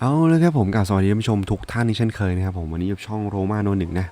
เอาแล้วครับผมกับสวัสดีท่านผู้ชมทุกท่านที่เช่นเคยนะครับผมวันนี้อยู่ช่องโรมาโนหนึ่งนะ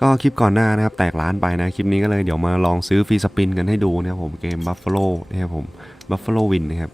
ก็คลิปก่อนหน้านะครับแตกร้านไปนะคลิปนี้ก็เลยเดี๋ยวมาลองซื้อฟรีสปินกันให้ดูนะครับผมเกม Buffalo นะครับผม Buffalo Win นะครับ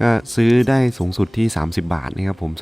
ก็ซื้อได้สูงสุดที่ 30 บาทนะครับผม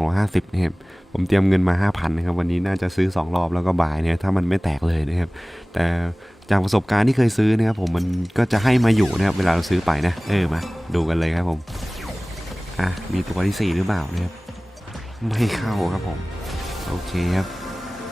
2,250นะครับผมเตรียมเงินมา 5,000นะครับวันนี้น่าจะซื้อ 2 รอบแล้วก็บายเนี่ยถ้ามันไม่แตกเลยนะครับแต่จากประสบการณ์ที่เคยซื้อนะครับผมมันก็จะให้มาอยู่นะครับเวลาเราซื้อไปนะเออมาดูกันเลยครับผมอะมีตัวที่สี่หรือเปล่านะครับ ไม่เข้าครับผม โอเคครับ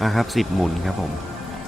มาครับสิบหมุนครับผม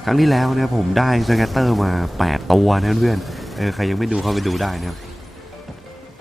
ครั้งที่แล้วเนี่ยผมได้สแกตเตอร์มา 8 ตัวนะเพื่อนเออใครยังไม่ดูเข้าไปดูได้นะครับ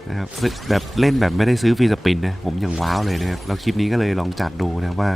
นะครับแบบเล่นแบบไม่ได้ซื้อฟีสปินนะผมยังว้าวเลยนะครับแล้วคลิปนี้ก็เลยลองจัดดูนะว่า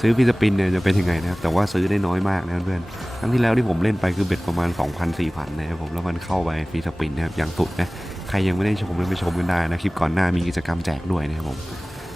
ซื้อฟีสปินเนี่ยจะเป็นยังไงนะครับแต่ว่าซื้อได้น้อยมากนะเพื่อนครั้งที่แล้วที่ผมเล่นไปคือเบ็ดประมาณ 2,000 4,000นะครับผมแล้วมันเข้าไปฟีสปินนะครับอย่างสุดนะใครยังไม่ได้ชมเลยไปชมกันได้นะคลิปก่อนหน้ามีกิจกรรมแจกด้วยนะครับผม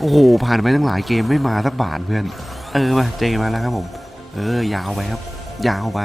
โอ้โห ผ่านไปตั้งหลายเกมไม่มาสักบาทเพื่อน เออมาเจมาแล้วครับผม เออยาวไปครับ ยาวไป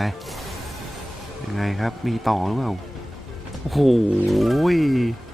ยังไงครับ มีต่อหรือเปล่า โอ้โห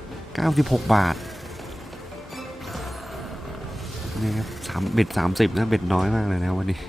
96บาทนี่ครับสามเบ็ดสามสิบนะเบ็ดน้อยมากเลยนะวันนี้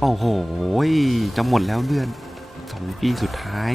โอ้โห จะหมดแล้วเดือนสองปีสุดท้าย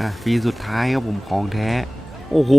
อะปีสุดท้ายครับผมของแท้ โอ้โห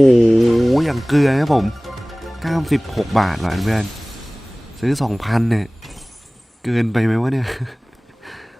อย่างเกลือครับผม 96 บาทเหรอเพื่อน ซื้อ 2,000 เนี่ย เกินไปไหมวะเนี่ย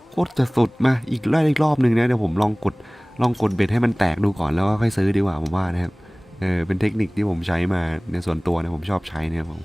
โคตรจะสุดมา อีกรอบอีกรอบหนึ่งนะ เดี๋ยวผมลองกด ลองกดเบ็ดให้มันแตกดูก่อนแล้วก็ค่อยซื้อดีกว่าผมว่านะครับ เออ เป็นเทคนิคที่ผมใช้มาในส่วนตัวนะผมชอบใช้เนี่ยผม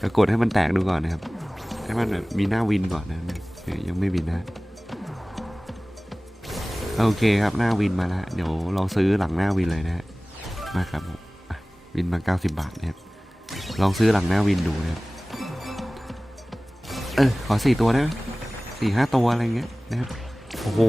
จะกดให้มันแตกดูก่อนนะครับ ให้มันแบบมีหน้าวินก่อนนะเออยังไม่วินนะโอเคครับหน้าวินมาแล้วเดี๋ยวลองซื้อหลังหน้าวินเลยนะฮะ มาครับผมวินมา 90 บาทนะครับ ลองซื้อหลังหน้าวินดูนะครับ เออ ขอสี่ตัวได้ไหมสี่ห้าตัวอะไรเงี้ยนะครับ โอ้โห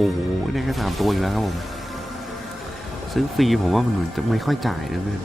ได้แค่สามตัวอีกแล้วครับผม ซื้อฟรีผมว่ามันเหมือนจะไม่ค่อยจ่ายนะเพื่อน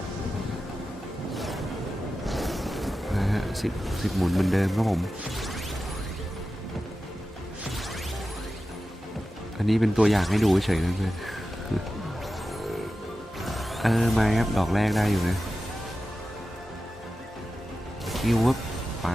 นะฮะสิบสิบหมุนเหมือนเดิมครับผม อันนี้เป็นตัวอย่างให้ดูเฉยๆนะเพื่อน เออมาครับ ดอกแรกได้อยู่นะคิวครับไป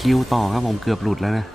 คิวต่อครับผมเกือบหลุดแล้วนะ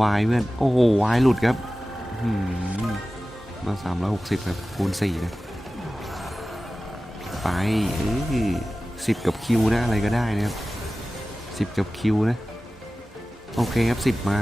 วายเพื่อน โอ้โหวายหลุดครับหือมาสามร้อยหกสิบครับคูณสี่นะ ไปเอ้ยสิบกับคิวนะอะไรก็ได้นะครับสิบกับคิวนะ โอเคครับสิบมา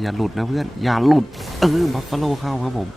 อย่าหลุดนะเพื่อน อย่าหลุด เออบัฟฟาโลเข้าครับผม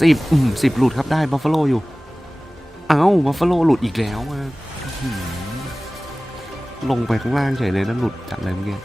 สิบอืมสิบหลุดครับได้บัฟฟาโลอยู่ เอ้าบัฟฟาโลหลุดอีกแล้วอะลงไปข้างล่างเฉยเลยแล้วหลุดจัดเลยเมื่อกี้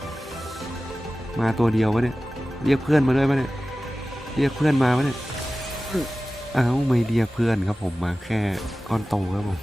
มาตัวเดียววะเนี่ยเรียกเพื่อนมาด้วยปะเนี่ยเรียกเพื่อนมาปะเนี่ยเอ้าไม่เรียกเพื่อนครับผมมาแค่ก้อนโตครับผม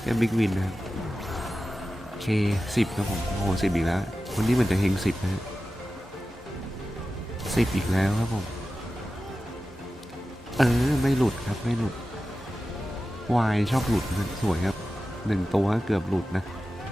แค่บิ๊กวินนะครับเคสิบครับผมโอ้โหสิบอีกแล้ววันนี้มันจะเฮงสิบนะฮะสิบอีกแล้วครับผม เออ ไม่หลุดครับ ไม่หลุด วายชอบหลุดนะสวยครับหนึ่งตัวเกือบหลุดนะ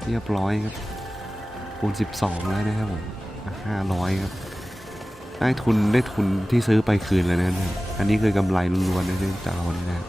เรียบร้อยครับคูณสิบสองแล้วนะครับผมห้าร้อยครับ ได้ทุนได้ทุนที่ซื้อไปคืนแล้วนะเนี่ยอันนี้คือกำไรล้วนๆนะเนี่จะเอาเนี่ยนะ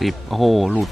สิบโอ้โห หลุด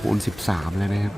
คูณสิบสามแล้วนะครับ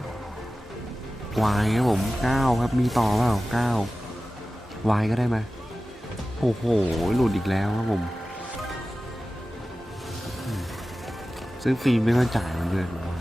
วายครับผมเก้าครับมีต่อเปล่าเก้าวายก็ได้ไหมโอ้โหหลุดอีกแล้วครับผมซื้อฟรีไม่ค่อยจ่ายมันด้วยผมว่า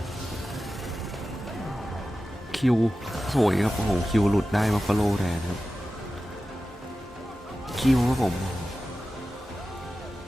คิวสวยครับโอ้โหคิวหลุดได้มาฟาโลแทนครับ คิวครับผม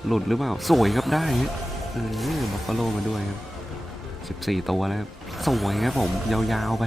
หลุดหรือเปล่า สวยครับได้ฮะเออบัฟฟาโลมาด้วยครับ สิบสี่ตัวแล้วครับ สวยครับผม ยาวๆไป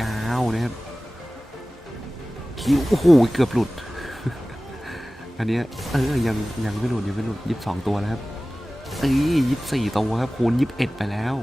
ยาวนะครับ คิว โอ้โห เกือบหลุด อันนี้เออ ยังยังไม่หลุดยังไม่หลุดยี่สิบสองตัวแล้วครับเอ้ยยี่สิบสี่ตัวครับ คูณยี่สิบเอ็ดไปแล้ว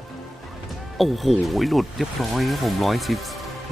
โอ้โห หลุดเรียบร้อยครับผมร้อยสิบ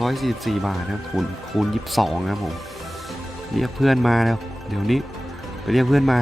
ร้อยสี่สี่บาทนะครับ คูณคูณยี่สิบสองครับผม เรียกเพื่อนมาแล้ว เดี๋ยวนี้ไปเรียกเพื่อนมา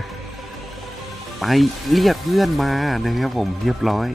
ไปเรียกเพื่อนมานะครับผมเรียบร้อย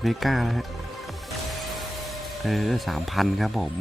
ไม่กล้าแล้วฮะ เออสามพันครับผม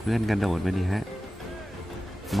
เพื่อนกระโดดมาดิฮะ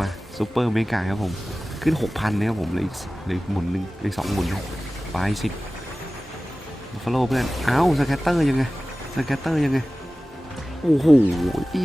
มาซูเปอร์เมกาครับผม ขึ้นหกพันนะครับผมเลยเลยหมุนหนึ่งเลยสองหมุนครับไปสิบัฟฟาโลเพื่อน เอ้าสแกตเตอร์ยังไงสแกตเตอร์ยังไง โอ้โหอี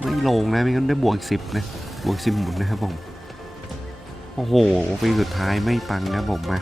ไม่ลงนะไม่งั้นได้บวกสิบนะ บวกสิบหมุนนะครับผม โอ้โหปีสุดท้ายไม่ปังนะผมมา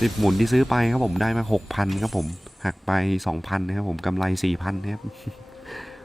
สิบหมุนที่ซื้อไปครับผมได้มาหกพันครับผม หักไปสองพันนะครับผมกำไรสี่พันนะครับ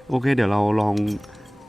โอเค เดี๋ยวเราลอง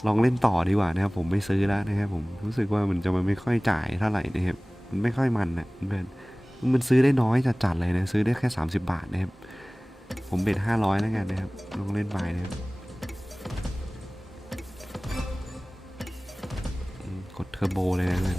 ลองเล่นต่อดีกว่านะครับ ผมไม่ซื้อแล้วนะครับผมรู้สึกว่ามันจะมันไม่ค่อยจ่ายเท่าไหร่นะครับมันไม่ค่อยมันนะเพื่อนมันซื้อได้น้อยจัดๆเลยนะซื้อได้แค่ 30 บาทนะครับ ผมเบ็ดห้าร้อยแล้วกันนะครับลองเล่นไปนะครับกดเทอร์โบเลยนะเพื่อ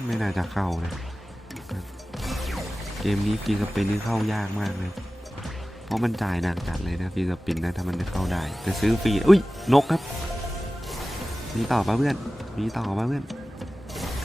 นไม่น่าจะเข้านะ เกมนี้ฟรีสเปนนี่เข้ายากมากเลย เพราะมันจ่ายหนักจัดเลยนะฟรีสปินนะถ้ามันจะเข้าได้ แต่ซื้อฟรี อุ้ย นกครับ มีต่อปะเพื่อน มีต่อปะเพื่อน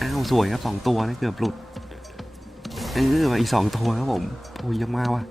อ้าวสวยครับสองตัวนะเกือบหลุด เออมาอีกสองตัวครับผมโอ้ยยังมาว่ะ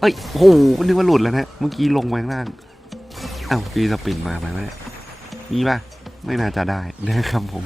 เอ้ยโอ้โหนึกว่าหลุดแล้วนะเมื่อกี้ลงไปข้างล่างอ้าวฟรีสปินมาไหมวะเนี่ยมีปะไม่น่าจะได้นะครับผม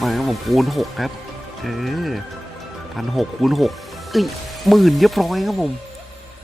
มาครับผมคูณหกครับ เออพันหกคูณหก เอ้ยหมื่นเรียบร้อยครับผม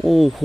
โอ้โห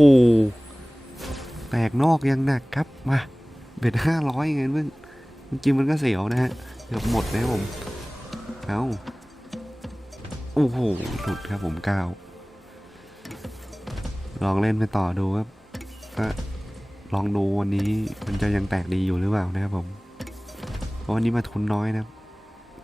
แตกนอกยังหนักครับ มาเบ็ดห้าร้อยไงเพื่อนจริงมันก็เสียวนะฮะเกือบหมดนะครับผม เอาโอ้โหหลุดครับผมก้าวลองเล่นไปต่อดูครับก็ลองดูวันนี้มันจะยังแตกดีอยู่หรือเปล่านะครับผม เพราะวันนี้มาทุนน้อยนะครับ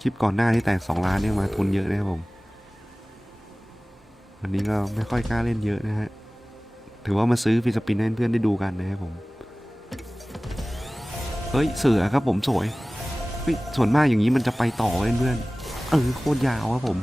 คลิปก่อนหน้าที่แตกสองล้านเนี่ยมาทุนเยอะนะครับผม วันนี้ก็ไม่ค่อยกล้าเล่นเยอะนะฮะ ถือว่ามาซื้อฟิสปินให้เพื่อนได้ดูกันนะครับผม เฮ้ยเสือครับผมสวยส่วนมากอย่างนี้มันจะไปต่อเพื่อนเออโคตรยาวครับผม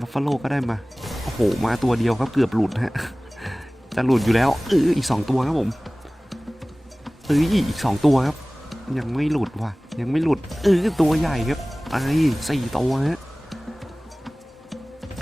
บัฟฟาโลก็ได้มา โอ้โห มาตัวเดียวครับเกือบหลุดฮะ จะหลุดอยู่แล้วเอออีกสองตัวครับผมเอ้ยอีกสองตัวครับ ยังไม่หลุดว่ะ ยังไม่หลุดเออตัวใหญ่ครับไปสี่ตัวฮะ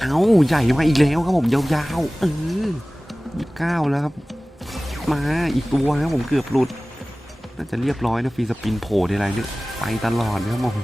เอาใหญ่มาอีกแล้วครับผมยาวๆ เออยี่สิบเก้าแล้วครับ มาอีกตัวนะครับผมเกือบหลุด น่าจะเรียบร้อยนะฟรีสปินโผล่ทีไรเนี่ยไปตลอดนะครับผม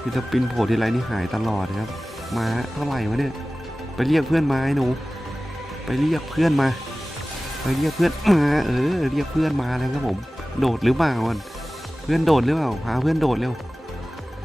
ฟรีสปินโผล่ทีไรนี่หายตลอดนะครับ มาเท่าไหร่วะเนี่ย ไปเรียกเพื่อนมาไอ้หนู ไปเรียกเพื่อนมา ไปเรียกเพื่อนมา เออ เรียกเพื่อนมาแล้วครับผม โดดหรือเปล่ามันเพื่อนโดดหรือเปล่า พาเพื่อนโดดเร็ว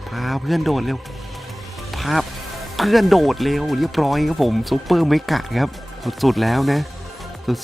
พาเพื่อนโดดเร็วพาเพื่อนโดดเร็วเรียบร้อยครับผมซูเปอร์เมกะครับ สุดๆแล้วนะ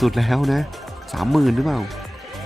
สุดๆแล้วนะสามหมื่นหรือเปล่า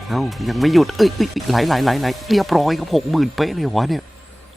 เอ้ายังไม่หยุดเอ้ยเอ้ยไหลไหลไหลไหลเรียบร้อยครับหกหมื่นเป๊ะเลยวะเนี่ย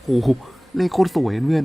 โอ้โหเลขโคตรสวยเพื่อน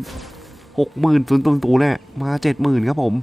หกหมื่นตุนตุนตูแน่มาเจ็ดหมื่นครับผม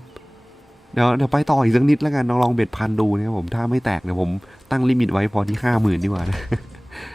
เดี๋ยวเดี๋ยวไปต่ออีกสักนิดแล้วกันลองลองเบ็ดพันดูนะครับผมถ้าไม่แตกเดี๋ยวผมตั้งลิมิตไว้พอที่ห้าหมื่นดีกว่านะ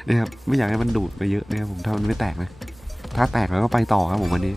นะครับไม่อยากให้มันดูดไปเยอะนะครับผมถ้ามันไม่แตกนะถ้าแตกแล้วก็ไปต่อครับผมวันนี้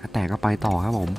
ถ้าแตกก็ไปต่อครับผม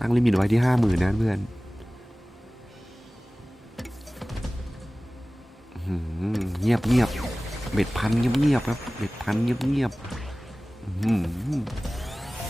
ตั้งลิมิตไว้ที่ห้าหมื่นนะเพื่อนเงียบเงียบเบ็ดพันเงียบเงียบครับเบ็ดพันเงียบเงียบ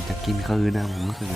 จะกินคืนนะผมรู้สึก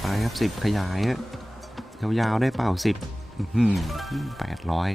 ไปครับสิบขยายฮะยาวๆได้เปล่าสิบแปดร้อย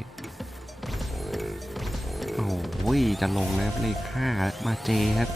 โอ้ยจะลงแล้วเลขห้ามาเจครับ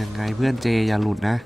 ยังไงเพื่อนเจอย่าหลุดนะ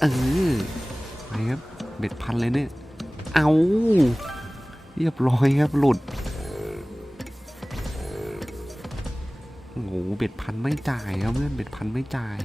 เออไปครับเบ็ดพันเลยเนี่ย เอาเรียบร้อยครับหลุด โอ้โหเบ็ดพันไม่จ่ายครับเพื่อนเบ็ดพันไม่จ่าย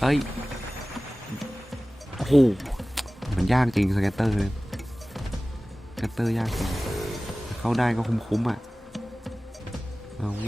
เฮ้ย โอ้โห มันยากจริงสเก็ตเตอร์เลยสเก็ตเตอร์ยากจริงเข้าได้ก็คุ้มๆอะโอ้โห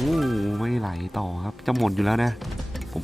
ไม่ไหลต่อครับ จะหมดอยู่แล้วนะ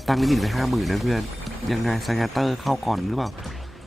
ตั้งลิมิตไว้ห้าหมื่นนะเพื่อน ยังไงสแกตเตอร์เข้าก่อนหรือเปล่า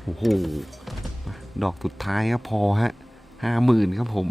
โอ้โห ดอกสุดท้ายครับพอฮะห้าหมื่นครับผม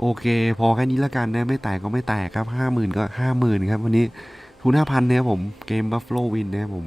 โอเค พอแค่นี้แล้วกันนะ ไม่แตกก็ไม่แตกครับห้าหมื่นก็ห้าหมื่นครับ วันนี้ทุนห้าพันเนี่ยผม เกม Buffalo Win นะครับผม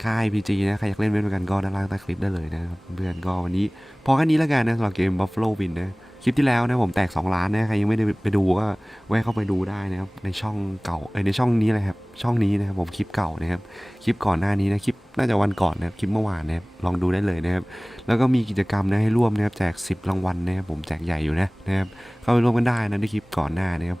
ค่าย PG นะ ใครอยากเล่นเว็บกันก็ด้านล่างใต้คลิปได้เลยนะครับเพื่อนก็วันนี้ พอแค่นี้แล้วกันนะสำหรับเกม Buffalo Win นะ คลิปที่แล้วนะผมแตก 2 ล้านนะใครยังไม่ได้ไปดูก็แวะเข้าไปดูได้นะครับในช่องเก่าเอ้ยในช่องนี้เลยครับช่องนี้นะครับผมคลิปเก่านะครับคลิปก่อนหน้านี้นะคลิปน่าจะวันก่อนนะครับคลิปเมื่อวานนะครับลองดูได้เลยนะครับแล้วก็มีกิจกรรมนะให้ร่วมนะครับแจก 10 รางวัลนะครับผมแจกใหญ่อยู่นะนะครับเข้าไปร่วมกันได้นะในคลิปก่อนหน้านะครับ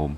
ผม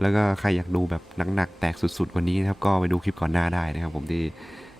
แล้วก็ใครอยากดูแบบหนักๆแตกสุดๆกว่านี้นะครับก็ไปดูคลิปก่อนหน้าได้นะครับผมที่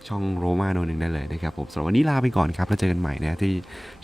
ช่องโรมาโนหนึ่งได้เลยนะครับผมสำหรับวันนี้ลาไปก่อนครับแล้วเจอกันใหม่นะที่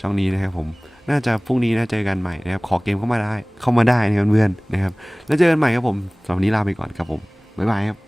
ช่องนี้นะครับผมน่าจะพรุ่งนี้นะเจอกันใหม่นะครับขอเกมเข้ามาได้เข้ามาได้นะครับเพื่อนนะครับแล้วเจอกันใหม่ครับผมสำหรับวันนี้ลาไปก่อนครับผมบ๊ายบายครับ